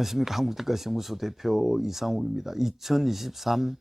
안녕하십니까. 한국디카시 연구소 대표 이상욱입니다. 2023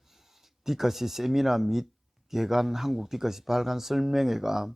디카시 세미나 및 개관 한국 디카시 발간 설명회가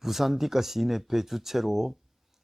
부산 디카시 인협회 주최로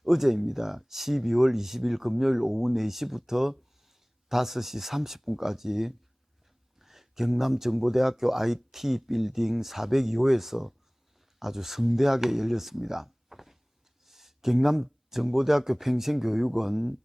어제입니다. 12월 20일 금요일 오후 4시부터 5시 30분까지 경남 정보대학교 IT 빌딩 402호에서 아주 성대하게 열렸습니다. 경남 정보대학교 평생교육은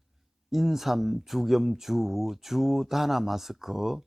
인삼, 주겸주, 주다나 마스크,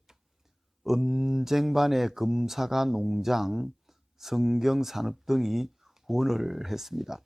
음쟁반의 금사가 농장, 성경산업 등이 후원을 했습니다.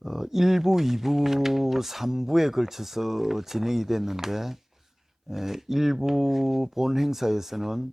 어, 1부, 2부, 3부에 걸쳐서 진행이 됐는데, 에, 1부 본 행사에서는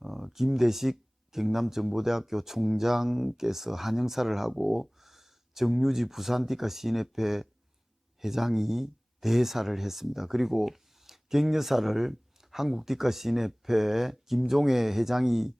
어, 김대식 경남정보대학교 총장께서 한영사를 하고 정유지 부산디카 시인협회 회장이 대사를 했습니다. 그리고 격려사를 한국디카 시인협회 김종혜 회장이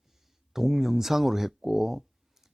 동영상으로 했고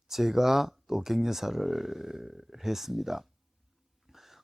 제가 또 격려사를 했습니다.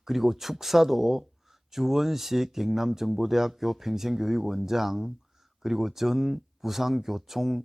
그리고 축사도 주원식 경남정보대학교 평생교육원장 그리고 전 부산교총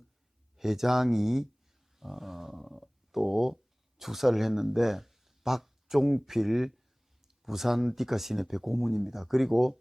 회장이 어, 또 축사를 했는데 박종필 부산 디카시네페 고문입니다. 그리고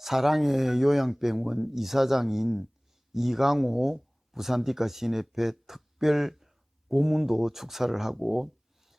사랑의 요양병원 이사장인 이강호 부산 디카시네페 특별 고문도 축사를 하고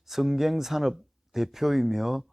성경산업 대표이며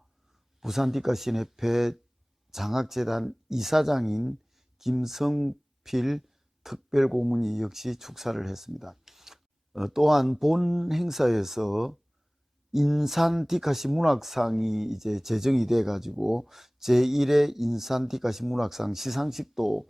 부산 디카시네페 장학재단 이사장인 김성필 특별 고문이 역시 축사를 했습니다. 어, 또한 본 행사에서 인산 디카시 문학상이 이제 제정이 돼 가지고 제1회 인산 디카시 문학상 시상식도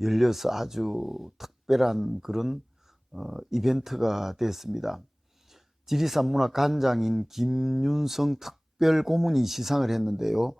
열려서 아주 특별한 그런 어, 이벤트가 됐습니다. 지리산 문학 관장인 김윤성 특별 고문이 시상을 했는데요.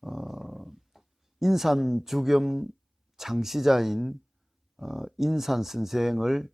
어, 인산 주겸 창시자인 어, 인산 선생을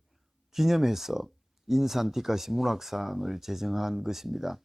기념해서 인산 디카시 문학상을 제정한 것입니다.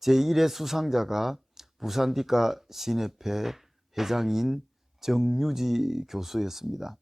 제1회 수상자가 부산 디카 신협회 회장인 정유지 교수였습니다.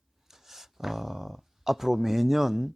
어, 앞으로 매년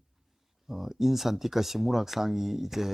어, 인산 디카시 문학상이 이제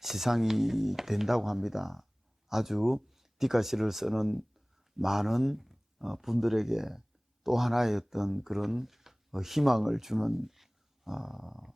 시상이 된다고 합니다. 아주 디카시를 쓰는 많은 어, 분들에게 또 하나의 어떤 그런 어, 희망을 주는 어,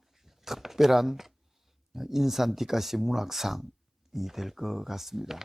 특별한 인산 디카시 문학상이 될 것 같습니다.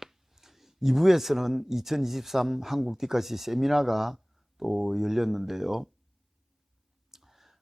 2부에서는 2023 한국 디카시 세미나가 또 열렸는데요.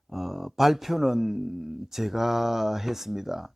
어, 발표는 제가 했습니다.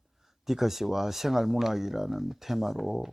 디카시와 생활문학이라는 테마로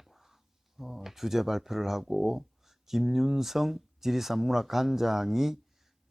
어, 주제 발표를 하고 김윤성 지리산 문학관장이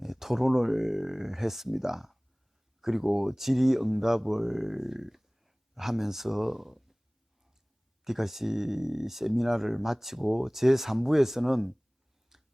예, 토론을 했습니다. 그리고 질의응답을 하면서 디카시 세미나를 마치고 제3부에서는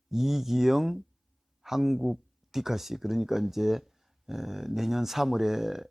이기영 한국 디카시 그러니까 이제 내년 3월에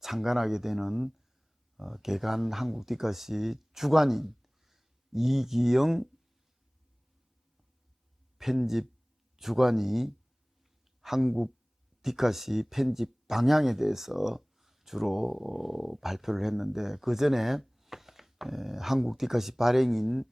창간하게 되는 어, 개간 한국 디카시 주관인 이기영 편집 주관이 한국 디카시 편집 방향에 대해서 주로 어, 발표를 했는데 그 전에 한국 디카시 발행인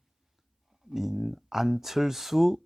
안철수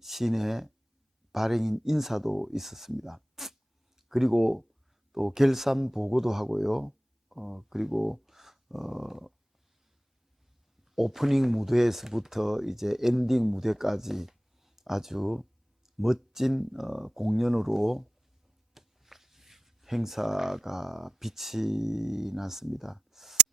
신의 발행인 인사도 있었습니다. 그리고 또 결산 보고도 하고요. 어, 그리고 어, 오프닝 무대에서부터 이제 엔딩 무대까지 아주 멋진 어, 공연으로 행사가 빛이 났습니다.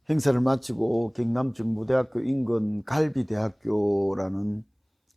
행사를 마치고 경남정보대학교 인근 갈비대학교라는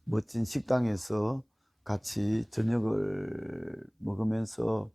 멋진 식당에서 같이 저녁을 먹으면서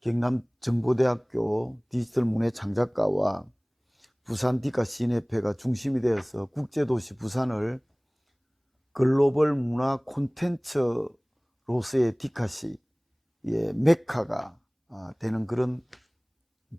경남 정보대학교 디지털 문예 창작과와 부산 디카 시인협회가 중심이 되어서 국제도시 부산을 글로벌 문화 콘텐츠로서의 디카시의 메카가 아, 되는 그런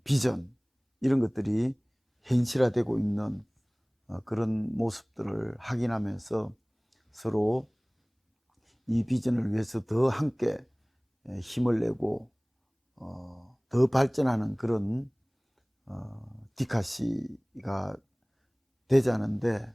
비전 이런 것들이 현실화되고 있는 어, 그런 모습들을 확인하면서 서로 이 비전을 위해서 더 함께 에, 힘을 내고 어, 더 발전하는 그런 어, 디카시가 되자는데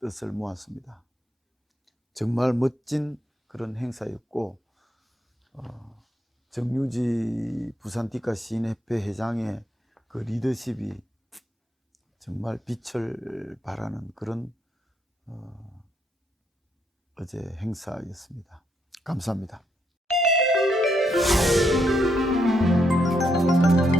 뜻을 모았습니다. 정말 멋진 그런 행사였고 어, 정유지 부산 디카 시인협회 회장의 그 리더십이 정말 빛을 발하는 그런 어, 어제 행사였습니다. 감사합니다.